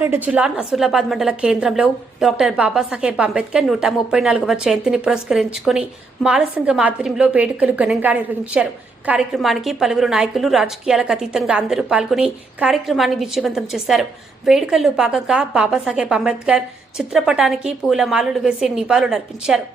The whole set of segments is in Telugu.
కామారెడ్డి జిల్లా నసూర్లాబాద్ మండల కేంద్రంలో డాక్టర్ బాబాసాహెబ్ అంబేద్కర్ నూట ముప్పై నాలుగవ జయంతిని పురస్కరించుకుని మాలసంఘం ఆధ్వర్యంలో వేడుకలు ఘనంగా నిర్వహించారు. కార్యక్రమానికి పలువురు నాయకులు రాజకీయాలకు అతీతంగా అందరూ పాల్గొని కార్యక్రమాన్ని విజయవంతం చేశారు. వేడుకల్లో భాగంగా బాబాసాహెబ్ అంబేద్కర్ చిత్రపటానికి పూలమాలలు వేసి నివాళులర్పించారు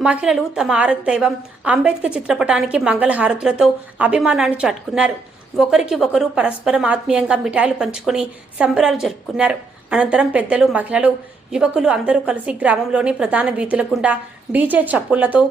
మహిళలు తమ ఆరాధ్య దైవం అంబేద్కర్ చిత్రపటానికి మంగళహారతులతో అభిమానాన్ని చాటుకున్నారు. ఒకరికి ఒకరు పరస్పరం ఆత్మీయంగా మిఠాయిలు పంచుకొని సంబరాలు జరుపుకున్నారు. అనంతరం పెద్దలు మహిళలు యువకులు అందరూ కలిసి గ్రామంలోని ప్రధాన వీధుల గుండా డీజే చప్పుళ్ళతో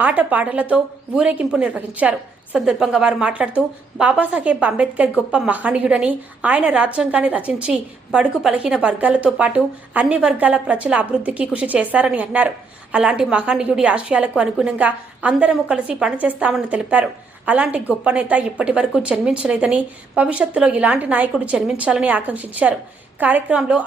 ఆటపాటలతో ఊరేగింపు నిర్వహించారు. సందర్భంగా వారు మాట్లాడుతూ బాబాసాహెబ్ అంబేద్కర్ గొప్ప మహనీయుడని ఆయన రాజ్యాంగాన్ని రచించి బడుగు పలికిన వర్గాలతో పాటు అన్ని వర్గాల ప్రజల అభివృద్ధికి కృషి చేశారని అన్నారు. అలాంటి మహనీయుడి ఆశయాలకు అనుగుణంగా అందరము కలిసి పనిచేస్తామని తెలిపారు. అలాంటి గొప్ప నేత ఇప్పటి వరకు జన్మించలేదని భవిష్యత్తులో ఇలాంటి నాయకుడు జన్మించాలని ఆకాంక్షించారు. కార్యక్రమంలో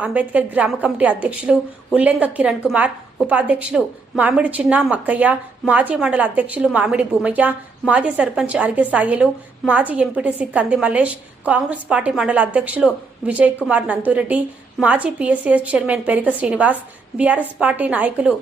అంబేద్కర్ గ్రామ కమిటీ అధ్యక్షులు ఉల్లెంగ కిరణ్ కుమార్ ఉపాధ్యక్షులు మామిడి చిన్న మక్కయ్య మాజీ మండల అధ్యక్షులు మామిడి భూమయ్య మాజీ సర్పంచ్ అరిగే సాయిలు మాజీ ఎంపీటీసీ కంది మల్లేష్ కాంగ్రెస్ పార్టీ మండల అధ్యక్షులు విజయ్ కుమార్ నందూరెడ్డి మాజీ PSCS chairman Perika Srinivas BRS party నాయకులు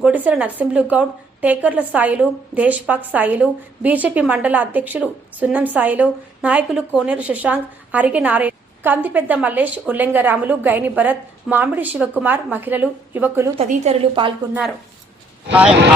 గొడిసెల నరసింహులు గౌడ్ టేకర్ల సాయిలు దేశ్పాక్ సాయిలు బీజేపీ మండల అధ్యక్షులు సున్నం సాయిలు నాయకులు కోనేరు శశాంక్ అరిగి నారాయణ కందిపెద్ద మల్లేష్ ఉల్లింగరాములు గైని భరత్ మామిడి శివకుమార్ మహిళలు యువకులు తదితరులు పాల్గొన్నారు.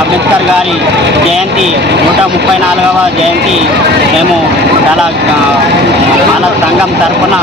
అంబేద్కర్ గారి జయంతి నూట ముప్పై నాలుగవ జయంతి. మేము చాలా మన సంఘం తరఫున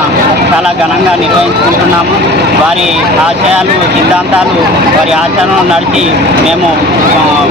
చాలా ఘనంగా నిర్వహించుకుంటున్నాము. వారి ఆశయాలు సిద్ధాంతాలు వారి ఆచరణలు నడిచి మేము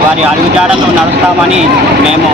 వారి అడుగుజాడలు నడుస్తామని మేము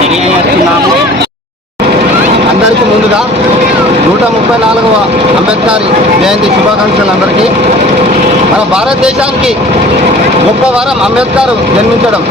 తెలియజేస్తున్నాము. అందరికీ ముందుగా నూట ముప్పై నాలుగవ అంబేద్కర్ జయంతి శుభాకాంక్షలు అందరికీ. మన భారతదేశానికి గొప్ప అంబేద్కర్ జన్మించడం.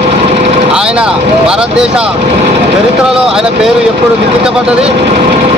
ఆయన భారతదేశ చరిత్రలో ఆయన పేరు ఎప్పుడు లిఖించబడ్డది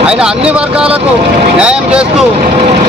ఆయన అన్ని వర్గాలకు న్యాయం చేస్తూ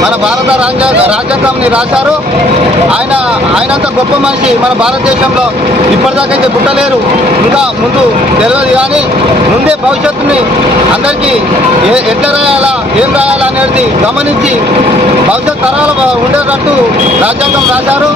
మన భారత రాజ్యాంగ రాజ్యాంగంని రాశారు. ఆయన ఆయనంత గొప్ప మనిషి మన భారతదేశంలో ఇప్పటిదాకైతే పుట్టలేరు. ఇంకా ముందు తెలియదు కానీ ముందే భవిష్యత్తుని అందరికీ ఎట్లా రాయాలా ఏం రాయాలా అనేది గమనించి భవిష్యత్ తరాల ఉండేటట్టు రాజ్యాంగం రాశారు.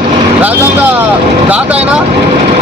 రాజ్యాంగ దాత ఆయన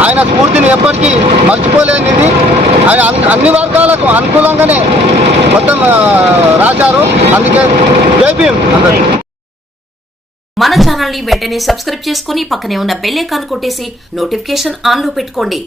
ఆయన స్ఫూర్తిని ఎప్పటికీ మర్చిపోలేనిది. ఆయన అన్ని వర్గాలకు అనుకూలంగానే మొత్తం రాశారు. అందుకే జై అందరికీ. మన ఛానల్ని వెంటనే సబ్స్క్రైబ్ చేసుకుని పక్కనే ఉన్న బెల్ ఐకాన్ కొట్టేసి నోటిఫికేషన్ ఆన్లో పెట్టుకోండి.